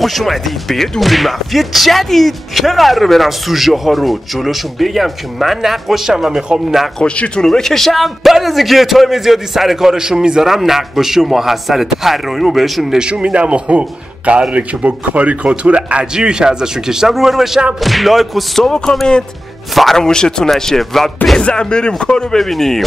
خوش اومدید به یه دوربین مخفی جدید. که قراره برم سوژه ها رو جلوشون بگم که من نقاشم و می‌خوام نقاشیتون رو بکشم؟ بعد از اینکه یه time زیادی سر کارشون می‌ذارم نقاشی و ماحصل طراحی رو بهشون نشون میدم و قراره که با کاریکاتور عجیبی که ازشون کشیدم روبرو بشم. like و sub و کامنت فراموشتون نشه و بزن بریم کارو ببینیم.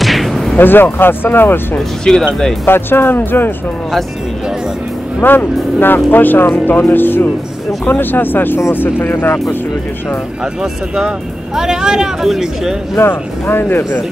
جان خسته نباشین. چی گدم دایی؟ بچه همینجا شما. هستیم اینجا اول من نقاشم دانشجو. امکانش هست از شما سه تا یا نقاشی بکشم؟ از ما صدا آره آره طول می‌کشه؟ نه پنج دقیقه.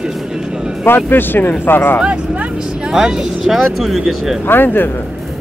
باید بشینین فقط. باش من میشینم. چقدر طول می‌کشه؟ پنج دقیقه.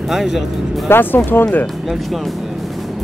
پنج دقیقه دستون تنده. میگم چیکار می‌کنه؟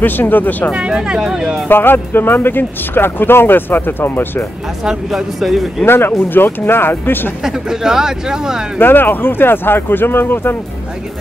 بشین داداشم نه فقط به من بگین چ- از کدام قسمتتان باشه. از هر کجا دوست داری بکش نه نه اونجا که نه بشین. کجا؟ چرا؟ نه نه آخه گفتی از هر کجا؟ من گفتم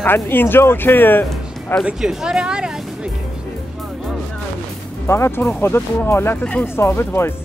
از اینجا اوکیه. از بکش. آره آره فقط تو رو خدا تو اون حالتتون ثابت وایسی.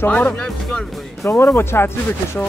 شما رو؟ شما رو با چتری بکشم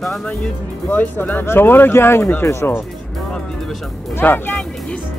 فقط من یه جوری بکش بلند شما رو گنگ می‌کشم می‌خوام دیده بشم چه؟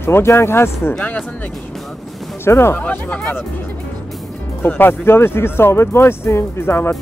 شما گنگ هستین. گنگ اصلا نکش چرا؟ خب پس یادش دیگه ثابت وایسین. بی زحمت.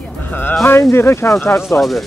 پنج دقیقه کمتر ثابت.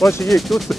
باشه یک دو سه.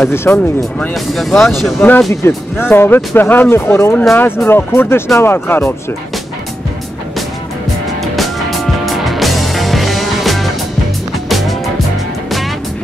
از ایشان فکر باشه نه دیگه ثابت به هم می‌خوره. اون نظم راکوردش نباید خراب شه.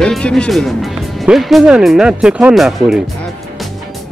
هل که میشه بزنیم بهت بزنین نه تکان نخورین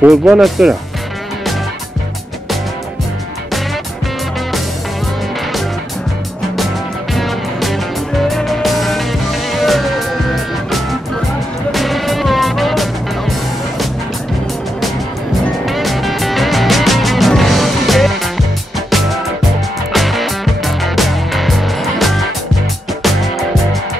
قربانت برم.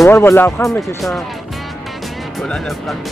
شما رو با لبخند بکشم. بلند لبخند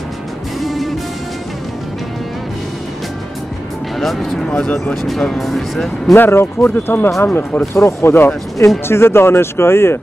الان می‌تونیم آزاد باشیم تا به ما می‌رسه؟ نه راکوردتان به هم می‌خوره. تو رو خدا. این چیز دانشگاهیه.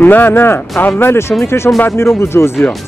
نه نه. اولشو می‌کشم بعد میرم رو جزئیات.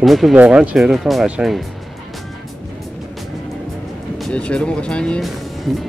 شما که واقعا چهرهتان قشنگه. قشنگی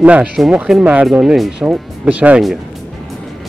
نه شما خیلی مردانه ای. شما قشنگه.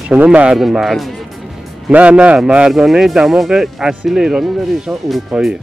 شما مرد مرد. نه نه مردانه دماغ اصیل ایرانی داری. ایشان اروپاییه.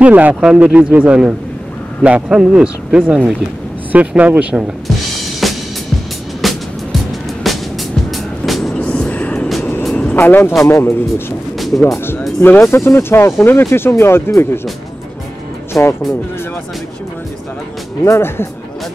یه لبخند ریز بزنه. لبخند داشت بزن دیگه. صفر نباشه انقدر. الان تمامه ببخشم ببخش لباستون رو چهارخونه بکشم یا عادی بکشم؟ چهارخونه بکشم. لباسم بکشی مهم نیست فقط نه نه.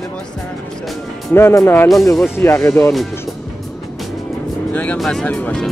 لباس نه نه نه الان لباس یقه دار می‌کشم اگه مذهبی باشم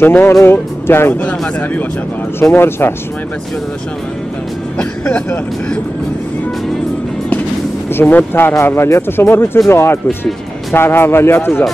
شما رو گنگ خودم مذهبی باشم فقط. شما رو چشم. شما این بسیار داداشم شما طرح اولیت شما رو می‌تونید راحت باشید طرح اولیت رو زد.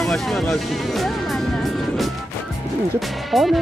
اینجا حاله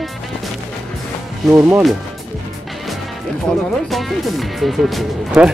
نرماله حالا رو سانسور کنیم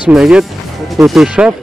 چی مگه فتوشاپ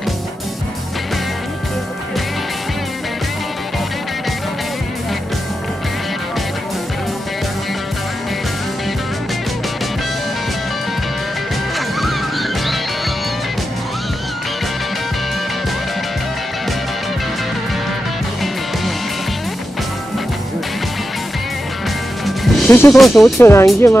پیش کن شما چه رنگیه من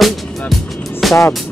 سبز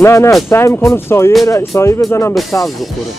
نه نه سعی می‌کنم سایه ر- سایه بزنم به سبز بخوره.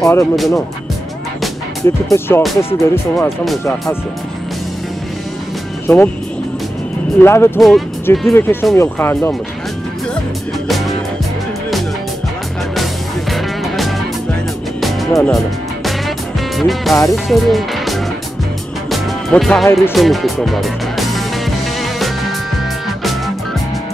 آره می‌دونم. یه تیپ شاخصی داری شما اصلا مشخصه. شما لب تو جدی بکشم یا خندام بده نه نه نه. این تعریف داریم متحریش رو می‌کشم برای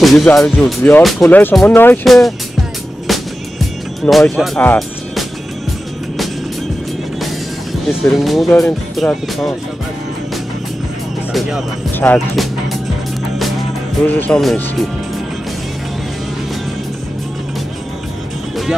خب یه ذره جزئیات کلاه شما نایکه نایک اصل یه سری مو داریم تو صورتتان چرکی. روزش هم مشکی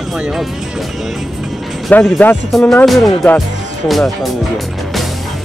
نه دیگه دستتون رو نذاریم رو دستشون نشن دیگه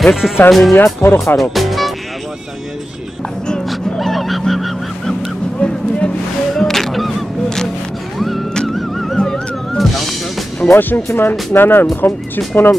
حس صمیمیت کارو خراب. باشیم که من نه نه می‌خوام چیز کنم.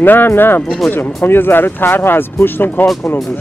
نه نه بابا جان می‌خوام یه ذره طرح از پشتم کار کنم. بود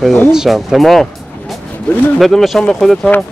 پیداتشم تمام. بدونشم به خودت ها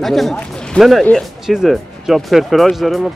نه نه این چیزه جا پرفراژ داره ما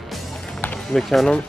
بکنم.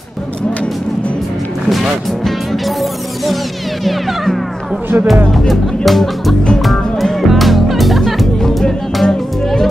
خوب شده.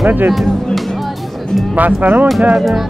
نه جدی. مسخره ما کرده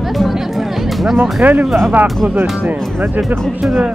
نه ما خیلی وقت گذاشتیم. نه جدی خوب شده.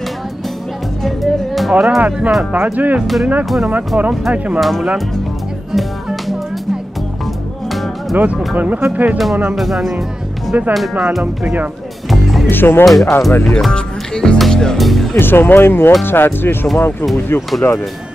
آره حتما. فقط جای استوری نکنه من کارام تک معمولا لطف می‌کنید می‌خوای پیجمانم بزنین بزنید من الان بگم این شمای اولیه این شما این موهات چتری شما هم که هودی و کلاه دارید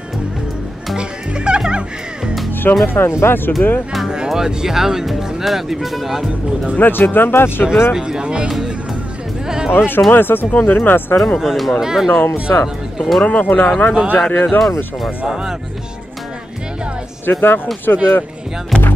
شما میخندین بس شده؟ آه دیگه همین نرفتی پیش نه همین بودم نه جدا بس شده؟ آره شما احساس می‌کنم داری مسخره می‌کنی ما رو من ناموسم تو قرآن من هنرمندم جریه دار میشم اصلا جدا خوب شده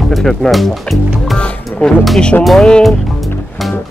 به خدمت این شما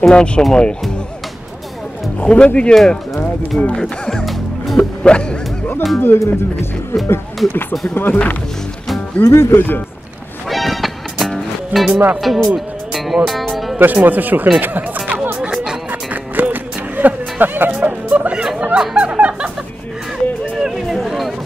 این هم شما خوبه دیگه. دوربین کجاست دودی مخفی بود ما داشت ما شوخی می‌کرد.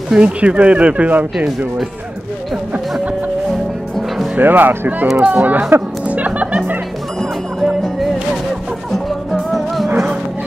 تو این کیفه رفیقم که اینجا باید ببخشید تو رو خدا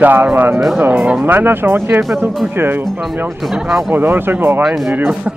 شرمنده تو. من در شما کیفتون کوکه گفتم بیام شوخی کنم خدا رو شکر واقعا اینجوری بود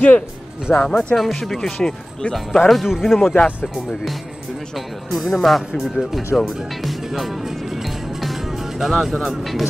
یه زحمتی هم میشه بکشین برای دوربین ما دست تکون بدید دوربین مخفی بوده اونجا بوده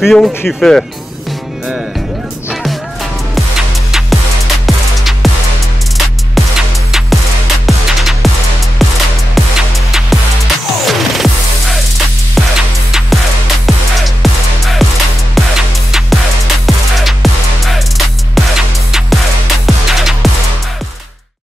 توی اون کیفه.